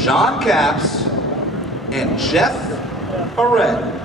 Jon Capps and Jeff Arend.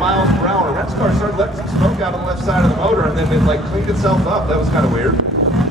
Miles per hour. That car started letting some smoke out on the left side of the motor and then it like cleaned itself up. That was kind of weird.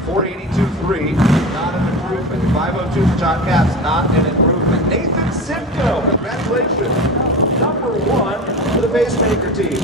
482.3, not an improvement. 502 for Jon Capps, not an improvement. Nathan Simcoe, congratulations. Number one for the pacemaker team.